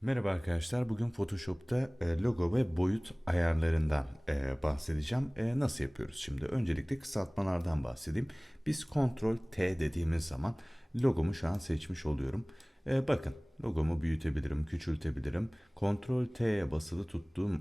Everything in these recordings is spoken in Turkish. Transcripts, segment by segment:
Merhaba arkadaşlar. Bugün Photoshop'ta e, logo ve boyut ayarlarından e, bahsedeceğim. E, Nasıl yapıyoruz şimdi? Öncelikle kısaltmalardan bahsedeyim. Biz Ctrl T dediğimiz zaman logomu şu an seçmiş oluyorum. Bakın logomu büyütebilirim, küçültebilirim. Ctrl T'ye basılı tuttuğum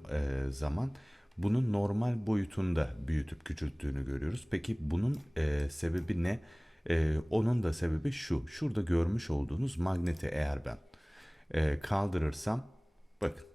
zaman bunun normal boyutunda büyütüp küçülttüğünü görüyoruz. Peki bunun sebebi ne? Onun da sebebi şu. Şurada görmüş olduğunuz magneti eğer ben e, kaldırırsam bakın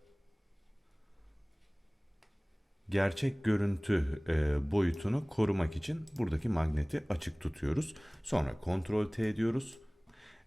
gerçek görüntü e, boyutunu korumak için buradaki magneti açık tutuyoruz. Sonra Ctrl T diyoruz.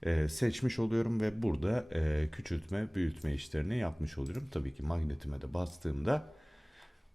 E, seçmiş oluyorum ve burada küçültme, büyütme işlerini yapmış oluyorum. Tabii ki magnetime de bastığımda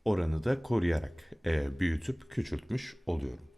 oranı da koruyarak büyütüp küçültmüş oluyorum.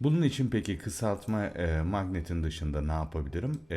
Bunun için peki kısaltma e, magnetin dışında ne yapabilirim? E,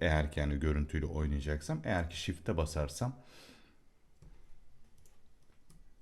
eğer ki yani görüntüyle oynayacaksam, eğer ki shift'e basarsam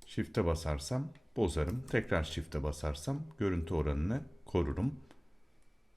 shift'e basarsam bozarım. Tekrar shift'e basarsam görüntü oranını korurum.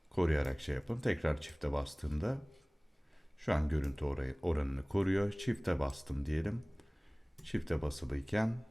Koruyarak şey yapın. Tekrar çifte bastığımda şu an görüntü oranını koruyor. Çifte bastım diyelim. Çifte basılıyken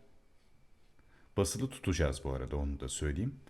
basılı tutacağız bu arada onu da söyleyeyim.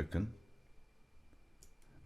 Bakın.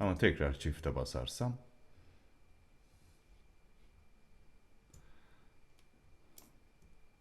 Ama tekrar çifte basarsam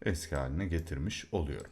eski haline getirmiş oluyorum.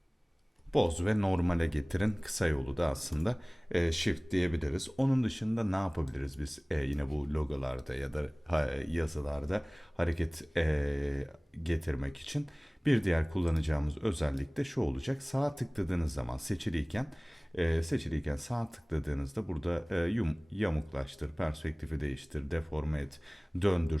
Boz ve normale getirin kısa yolu da aslında e, shift diyebiliriz. Onun dışında ne yapabiliriz biz e, yine bu logolarda ya da ha, yazılarda hareket e, getirmek için? Bir diğer kullanacağımız özellik de şu olacak. Sağa tıkladığınız zaman seçiliyken e, seçiliyken sağ tıkladığınızda burada e, yum, yamuklaştır, perspektifi değiştir, deforme et, döndür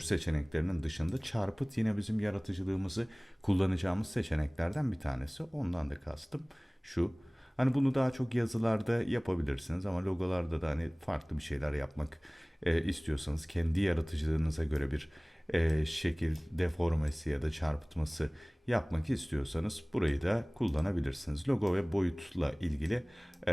seçeneklerinin dışında çarpıt yine bizim yaratıcılığımızı kullanacağımız seçeneklerden bir tanesi. Ondan da kastım şu. Hani bunu daha çok yazılarda yapabilirsiniz ama logolarda da hani farklı bir şeyler yapmak e, istiyorsanız kendi yaratıcılığınıza göre bir e, şekil deformesi ya da çarpıtması yapmak istiyorsanız burayı da kullanabilirsiniz. Logo ve boyutla ilgili e,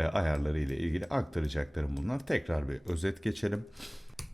ayarları ile ilgili aktaracaklarım bunlar. Tekrar bir özet geçelim.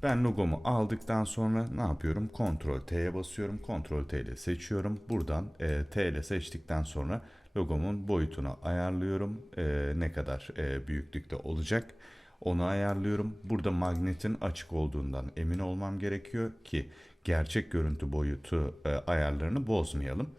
Ben logomu aldıktan sonra ne yapıyorum? Ctrl T'ye basıyorum. Ctrl T ile seçiyorum. Buradan e, T ile seçtikten sonra logomun boyutunu ayarlıyorum. E, ne kadar e, büyüklükte olacak onu ayarlıyorum. Burada magnetin açık olduğundan emin olmam gerekiyor ki gerçek görüntü boyutu e, ayarlarını bozmayalım.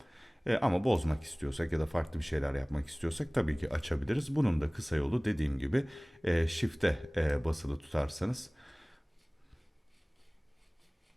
E, ama bozmak istiyorsak ya da farklı bir şeyler yapmak istiyorsak tabii ki açabiliriz. Bunun da kısa yolu dediğim gibi e, shift'e e, basılı tutarsanız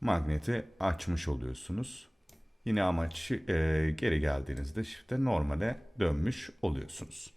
magneti açmış oluyorsunuz. Yine amaç e, geri geldiğinizde shift'e normale dönmüş oluyorsunuz.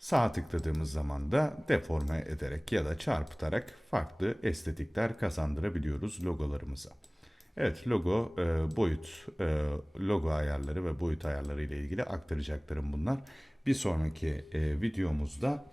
Sağ tıkladığımız zaman da deforme ederek ya da çarpıtarak farklı estetikler kazandırabiliyoruz logolarımıza. Evet logo e, boyut e, logo ayarları ve boyut ayarları ile ilgili aktaracaklarım bunlar. Bir sonraki e, videomuzda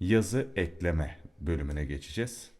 yazı ekleme bölümüne geçeceğiz.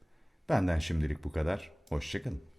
Benden şimdilik bu kadar. Hoşçakalın.